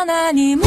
花にも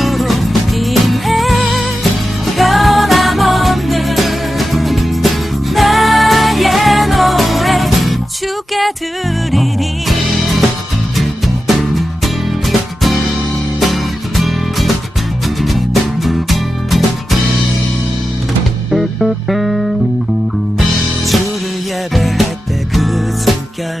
물결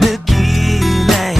느끼네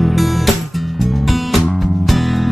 음.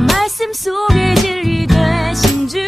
말씀 속에 진리 되신 주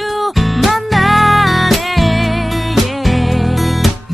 만나네.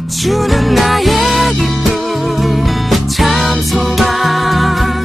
주는 나의 기쁨 참 소망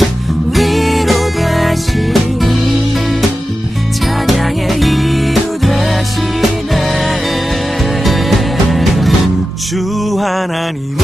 위로 되신 찬양의 이유 되시네. 주 하나님은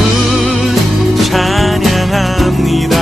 찬양합니다.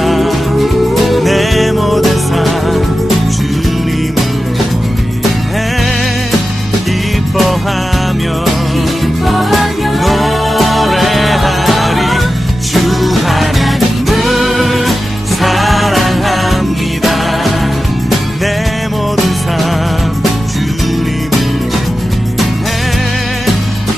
내 모든